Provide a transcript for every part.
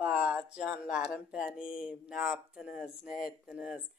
Merhaba canlarım benim. Ne yaptınız? Ne ettiniz?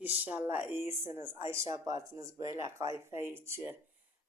İnşallah iyisiniz. Ayşe bacınız böyle kayfe içiyor.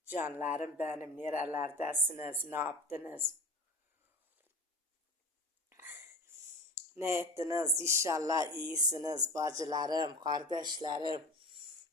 Canlarım benim nerelerdesiniz? Ne yaptınız? Ne ettiniz? İnşallah iyisiniz bacılarım, kardeşlerim.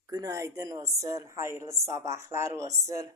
Günaydın olsun, hayırlı sabahlar olsun.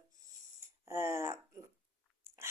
Ee,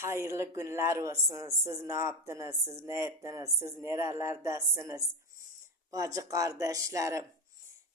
Hayırlı günler olsun. Siz ne yaptınız? Siz ne ettiniz? Siz nerelerdesiniz? Bacı kardeşlerim.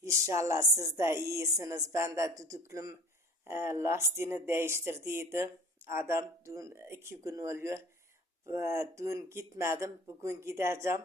İnşallah siz de iyisiniz. Ben de düdüklüm e, lastiğini değiştirdiydim. Adam dün iki gün oluyor. E, dün gitmedim. Bugün gideceğim.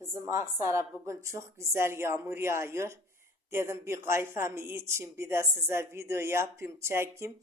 Bizim Aksara bugün çok güzel yağmur yağıyor. Dedim bir kayfamı içeyim bir de size video yapayım çekeyim.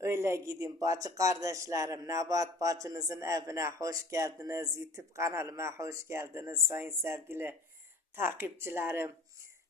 Öyle gidin bacı kardeşlerim. Nebat bacınızın evine hoş geldiniz. YouTube kanalıma hoş geldiniz sayın sevgili takipçilerim.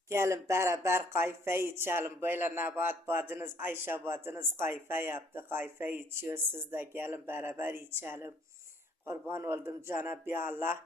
Gelin beraber kayfe içelim. Böyle Nebat bacınız, Ayşe bacınız kayfe yaptı. Kayfe içiyor. Siz de gelin beraber içelim. Kurban oldum Cenab-ı Allah.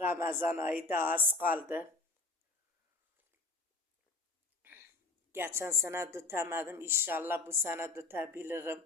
Ramazan ayı da az kaldı. Geçen sene tutamadım. İnşallah bu sene tutabilirim.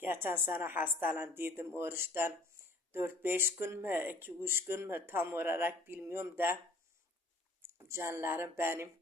Geçen sene hastalandıydım oruçtan. 4-5 gün mü, 2-3 gün mü tam olarak bilmiyorum da. Canlarım benim.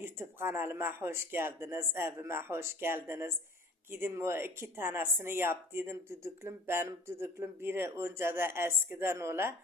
YouTube kanalıma hoş geldiniz. Evime hoş geldiniz. Gidin o iki tanesini yaptıydım düdüklüm. Benim düdüklüm biri önce de eskiden ola.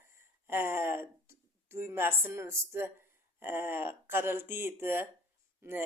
E, düğmesinin üstü e, kırıldıydı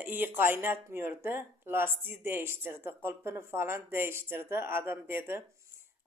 iyi kaynatmıyordu. Lastiği değiştirdi. Kulpunu falan değiştirdi. Adam dedi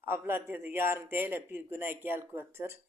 abla dedi yarın değil bir güne gel götür.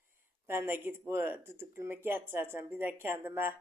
Ben de gidip bu düdüklümü getireceğim. Bir de kendime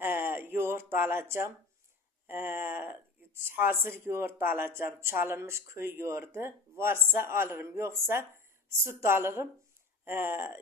e, yoğurt alacağım. E, hazır yoğurt alacağım. Çalınmış köy yoğurdu. Varsa alırım. Yoksa süt alırım. E,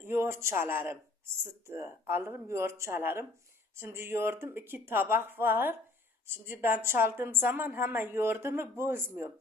yoğurt çalarım. Süt e, alırım yoğurt çalarım. Şimdi yoğurdum iki tabak var. Şimdi ben çaldığım zaman hemen yoğurdumu bozmuyorum.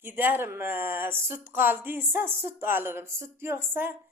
Giderim e, süt kaldıysa süt alırım. Süt yoksa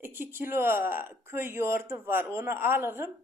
2 kilo köy yoğurdu var onu alırım.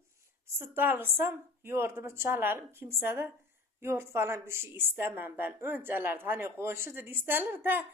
Süt alırsam yoğurdumu çalarım. Kimse de yoğurt falan bir şey istemem ben. Önceler hani komşudur isterler de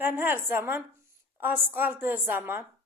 ben her zaman az kaldığı zaman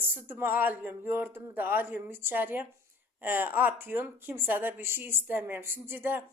sütümü alıyorum, yoğurdumu da alıyorum içeriye e, atıyorum. Kimse de bir şey istemiyorum. Şimdi de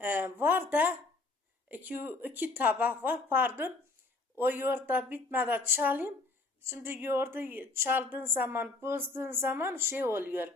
e, var da iki, iki tabak var pardon. O yoğurda bitmeden çalayım. Şimdi yoğurdu çaldığın zaman bozduğun zaman şey oluyor.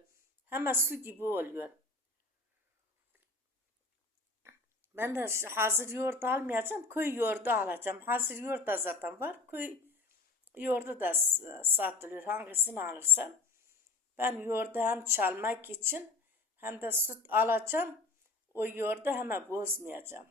Hemen su gibi oluyor. Ben de hazır yoğurt almayacağım. Köy yoğurdu alacağım. Hazır yoğurt da zaten var. Köy yoğurdu da satılıyor. Hangisini alırsam. Ben yoğurdu hem çalmak için hem de süt alacağım. O yoğurdu hemen bozmayacağım.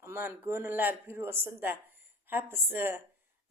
Aman gönüller bir olsun da hepsi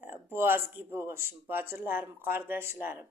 e, boğaz gibi olsun. Bacılarım, kardeşlerim.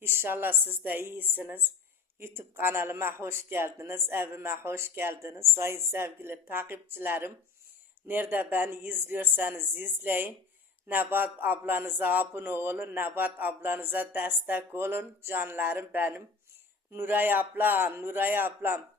İnşallah siz de iyisiniz. YouTube kanalıma hoş geldiniz. Evime hoş geldiniz. Sayın sevgili takipçilerim. Nerede beni izliyorsanız izleyin. Nebat ablanıza abone olun. Nebat ablanıza destek olun. Canlarım benim. Nuray ablam, Nuray ablam.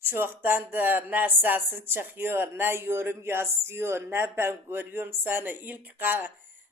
Çoktan da ne sesin çıkıyor, ne yorum yazıyor, ne ben görüyorum seni. İlk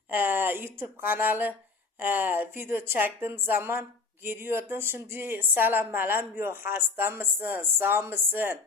e, YouTube kanalı e, video çektiğim zaman giriyordun. Şimdi selam melam yok. Hasta mısın, sağ mısın?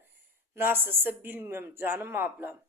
Nasılsın bilmiyorum canım ablam.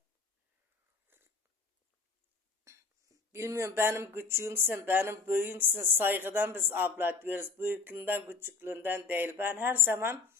Bilmiyorum benim küçüğümsün, benim büyüğümsün. Saygıdan biz abla diyoruz. Büyüklüğünden, küçüklüğünden değil. Ben her zaman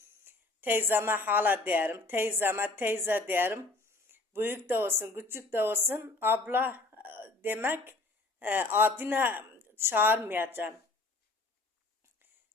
teyzeme hala derim. Teyzeme teyze derim. Büyük de olsun, küçük de olsun. Abla e, demek e, adına çağırmayacağım.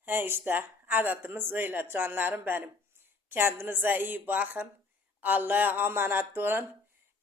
He işte adetimiz öyle canlarım benim. Kendinize iyi bakın. Allah'a emanet olun.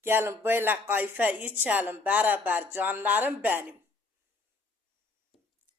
Gelin böyle kayfe içelim beraber canlarım benim.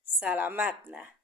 Selametle.